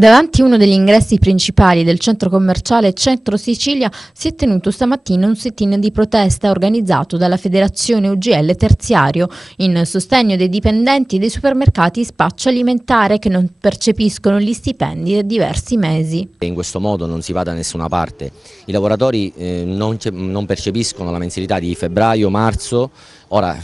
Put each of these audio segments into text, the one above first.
Davanti a uno degli ingressi principali del centro commerciale Centro Sicilia si è tenuto stamattina un sit-in di protesta organizzato dalla Federazione UGL Terziario in sostegno dei dipendenti dei supermercati spaccio alimentare che non percepiscono gli stipendi da diversi mesi. In questo modo non si va da nessuna parte. I lavoratori eh, non, percepiscono la mensilità di febbraio, marzo, ora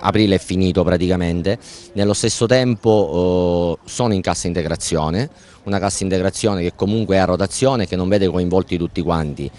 aprile è finito praticamente, nello stesso tempo eh, sono in cassa integrazione, una cassa integrazione che comunque è a rotazione e che non vede coinvolti tutti quanti.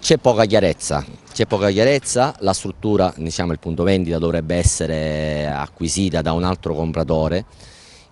C'è poca chiarezza, c'è poca chiarezza, la struttura, diciamo il punto vendita dovrebbe essere acquisita da un altro compratore,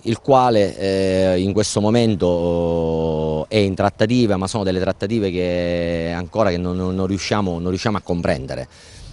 il quale eh, in questo momento è in trattativa, ma sono delle trattative che ancora che non, non, riusciamo, non riusciamo a comprendere.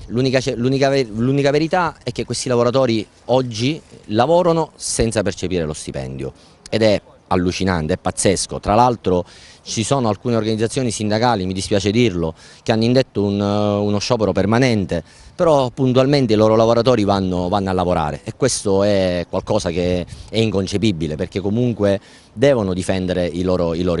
L'unica verità è che questi lavoratori oggi lavorano senza percepire lo stipendio ed è allucinante, è pazzesco. Tra l'altro ci sono alcune organizzazioni sindacali, mi dispiace dirlo, che hanno indetto un, uno sciopero permanente, però puntualmente i loro lavoratori vanno, vanno, a lavorare e questo è qualcosa che è inconcepibile perché comunque devono difendere i loro, i loro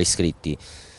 iscritti.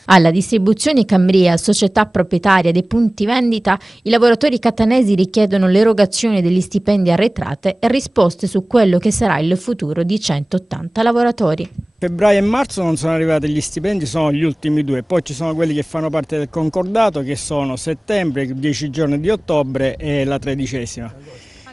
Alla distribuzione Cambria, società proprietaria dei punti vendita, i lavoratori catanesi richiedono l'erogazione degli stipendi arretrate e risposte su quello che sarà il futuro di 180 lavoratori. Febbraio e marzo non sono arrivati gli stipendi, sono gli ultimi due, poi ci sono quelli che fanno parte del concordato che sono settembre, 10 giorni di ottobre e la tredicesima,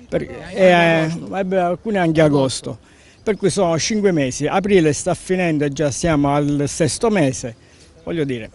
per, e, eh, alcune anche agosto, per cui sono 5 mesi, aprile sta finendo e già siamo al sesto mese voglio dire,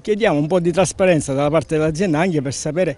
chiediamo un po' di trasparenza dalla parte dell'azienda anche per sapere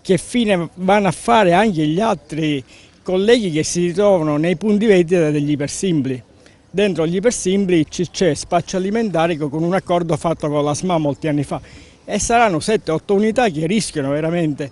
che fine vanno a fare anche gli altri colleghi che si ritrovano nei punti vendita degli ipersimbli. Dentro gli ipersimbli c'è spaccio alimentare con un accordo fatto con la SMA molti anni fa e saranno 7-8 unità che rischiano veramente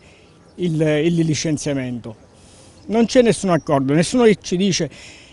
il, il licenziamento. Non c'è nessun accordo, nessuno ci dice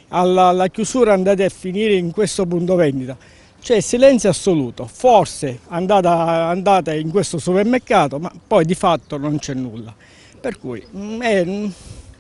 alla, alla chiusura andate a finire in questo punto vendita. C'è silenzio assoluto, forse andate, andate in questo supermercato, ma poi di fatto non c'è nulla. Per cui, mm, eh,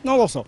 non lo so.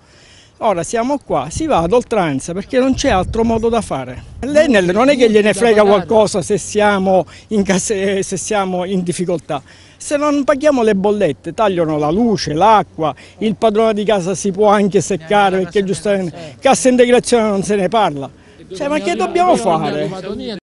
Ora siamo qua, si va ad oltranza perché non c'è altro modo da fare. L'Enel non è che gliene frega qualcosa se siamo, in, se siamo in difficoltà. Se non paghiamo le bollette, tagliano la luce, l'acqua, il padrone di casa si può anche seccare perché giustamente cassa integrazione non se ne parla. Cioè, ma che dobbiamo fare?